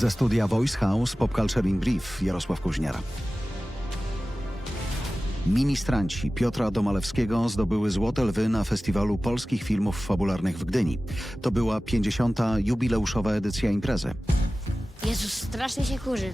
Ze studia Voice House Pop Culture in Brief Jarosław Kuźniar. Ministranci Piotra Domalewskiego zdobyły Złote Lwy na Festiwalu Polskich Filmów Fabularnych w Gdyni. To była 50. jubileuszowa edycja imprezy. Jezus, strasznie się kurzy.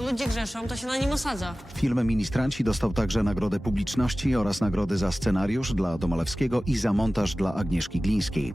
Ludzie grzeszą, to się na nim osadza. Film Ministranci dostał także Nagrodę Publiczności oraz nagrody za scenariusz dla Domalewskiego i za montaż dla Agnieszki Glińskiej.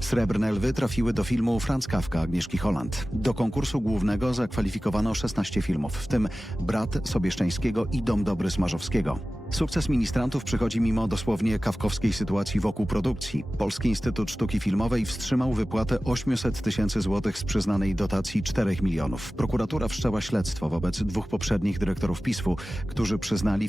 Srebrne lwy trafiły do filmu Franz Kafka Agnieszki Holland. Do konkursu głównego zakwalifikowano 16 filmów, w tym Brat Sobieszczeńskiego i Dom Dobry Smarzowskiego. Sukces ministrantów przychodzi mimo dosłownie kawkowskiej sytuacji wokół produkcji. Polski Instytut Sztuki Filmowej wstrzymał wypłatę 800 tysięcy złotych z przyznanej dotacji 4 milionów. Prokuratura wszczęła śledztwo wobec dwóch poprzednich dyrektorów PISF-u, którzy przyznali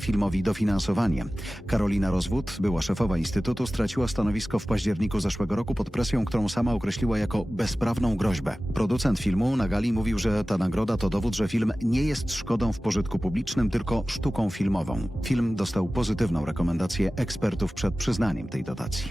filmowi dofinansowanie. Karolina Rozwód, była szefowa Instytutu, straciła stanowisko w październiku zeszłego roku pod presją, którą sama określiła jako bezprawną groźbę. Producent filmu na gali mówił, że ta nagroda to dowód, że film nie jest szkodą w pożytku publicznym, tylko sztuką filmową. Film dostał pozytywną rekomendację ekspertów przed przyznaniem tej dotacji.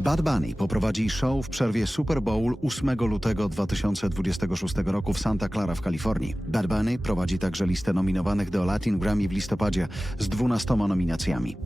Bad Bunny poprowadzi show w przerwie Super Bowl 8 lutego 2026 roku w Santa Clara w Kalifornii. Bad Bunny prowadzi także listę nominowanych do Latin Grammy w listopadzie z 12 nominacjami.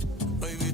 Baby,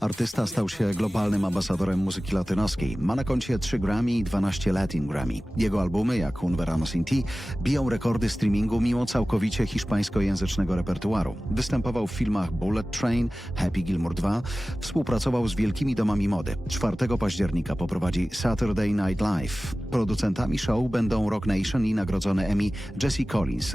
Artysta stał się globalnym ambasadorem muzyki latynoskiej. Ma na koncie 3 Grammy i 12 Latin Grammy. Jego albumy, jak Un Verano Sin Ti, biją rekordy streamingu mimo całkowicie hiszpańskojęzycznego repertuaru. Występował w filmach Bullet Train, Happy Gilmore 2, współpracował z wielkimi domami mody. 4 października poprowadzi Saturday Night Live. Producentami show będą Rock Nation i nagrodzony Emmy Jesse Collins.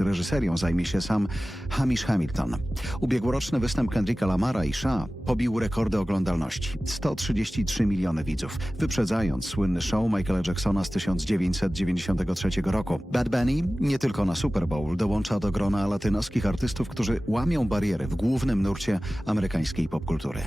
Reżyserią zajmie się sam Hamish Hamilton. Ubiegłoroczny występ Kendricka Lamara i Sha pobił rekordy oglądalności. 133 miliony widzów, wyprzedzając słynny show Michaela Jacksona z 1993 roku. Bad Bunny nie tylko na Super Bowl dołącza do grona latynoskich artystów, którzy łamią bariery w głównym nurcie amerykańskiej popkultury.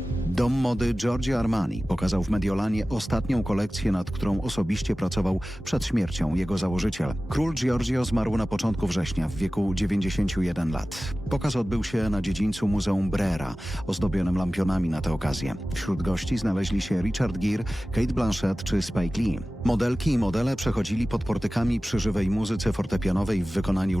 Dom mody Giorgio Armani pokazał w Mediolanie ostatnią kolekcję, nad którą osobiście pracował przed śmiercią jego założyciel. Król Giorgio zmarł na początku września w wieku 91 lat. Pokaz odbył się na dziedzińcu Muzeum Brera, ozdobionym lampionami na tę okazję. Wśród gości znaleźli się Richard Gere, Kate Blanchett czy Spike Lee. Modelki i modele przechodzili pod portykami przy żywej muzyce fortepianowej w wykonaniu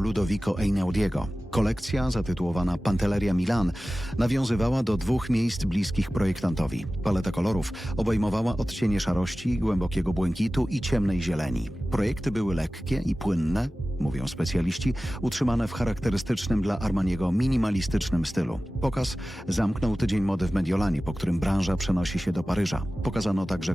Ludovico Einaudiego. Kolekcja, zatytułowana Pantelleria Milan, nawiązywała do dwóch miejsc bliskich projektantowi. Paleta kolorów obejmowała odcienie szarości, głębokiego błękitu i ciemnej zieleni. Projekty były lekkie i płynne, mówią specjaliści, utrzymane w charakterystycznym dla Armaniego minimalistycznym stylu. Pokaz zamknął tydzień mody w Mediolanie, po którym branża przenosi się do Paryża. Pokazano także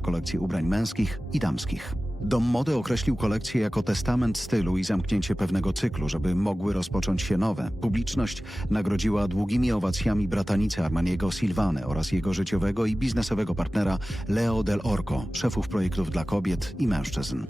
kolekcje ubrań męskich i damskich. Dom mody określił kolekcję jako testament stylu i zamknięcie pewnego cyklu, żeby mogły rozpocząć się nowe. Publiczność nagrodziła długimi owacjami bratanicę Armaniego Silvane oraz jego życiowego i biznesowego partnera Leo Del Orco, szefów projektów dla kobiet i mężczyzn.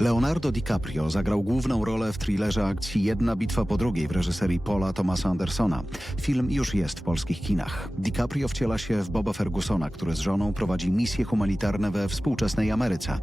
Leonardo DiCaprio zagrał główną rolę w thrillerze akcji Jedna bitwa po drugiej w reżyserii Paula Thomasa Andersona. Film już jest w polskich kinach. DiCaprio wciela się w Boba Fergusona, który z żoną prowadzi misje humanitarne we współczesnej Ameryce.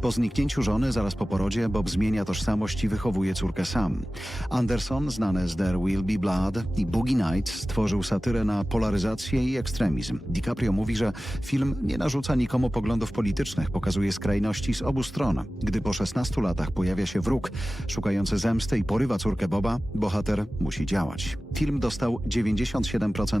Po zniknięciu żony zaraz po porodzie Bob zmienia tożsamość i wychowuje córkę sam. Anderson, znany z There Will Be Blood i Boogie Nights, stworzył satyrę na polaryzację i ekstremizm. DiCaprio mówi, że film nie narzuca nikomu poglądów politycznych, pokazuje skrajności z obu stron. Gdy po 16 latach pojawia się wróg szukający zemsty i porywa córkę Boba, bohater musi działać. Film dostał 97%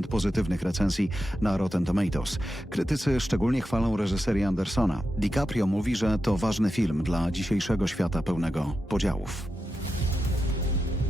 pozytywnych recenzji na Rotten Tomatoes. Krytycy szczególnie chwalą reżyserię Andersona. DiCaprio mówi, że to ważny film dla dzisiejszego świata pełnego podziałów.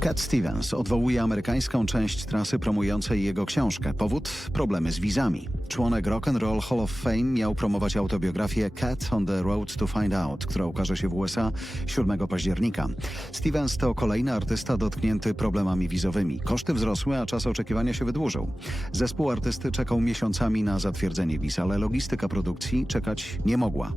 Cat Stevens odwołuje amerykańską część trasy promującej jego książkę. Powód? Problemy z wizami. Członek Rock and Roll Hall of Fame miał promować autobiografię Cat on the Road to Find Out, która ukaże się w USA 7 października. Stevens to kolejny artysta dotknięty problemami wizowymi. Koszty wzrosły, a czas oczekiwania się wydłużył. Zespół artysty czekał miesiącami na zatwierdzenie wiz, ale logistyka produkcji czekać nie mogła.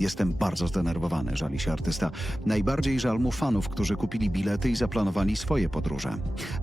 Jestem bardzo zdenerwowany, żali się artysta. Najbardziej żal mu fanów, którzy kupili bilety i zaplanowali swoje podróże.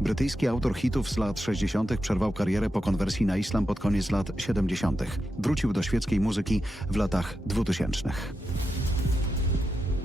Brytyjski autor hitów z lat 60. przerwał karierę po konwersji na islam pod koniec lat 70. Wrócił do świeckiej muzyki w latach 2000.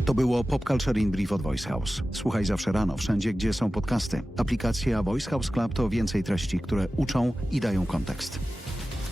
To było Pop Culture in Brief od Voice House. Słuchaj zawsze rano, wszędzie, gdzie są podcasty. Aplikacja Voice House Club to więcej treści, które uczą i dają kontekst.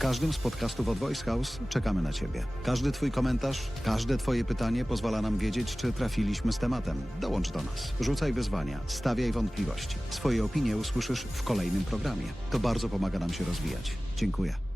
Każdym z podcastów od Voice House czekamy na Ciebie. Każdy Twój komentarz, każde Twoje pytanie pozwala nam wiedzieć, czy trafiliśmy z tematem. Dołącz do nas. Rzucaj wyzwania, stawiaj wątpliwości. Swoje opinie usłyszysz w kolejnym programie. To bardzo pomaga nam się rozwijać. Dziękuję.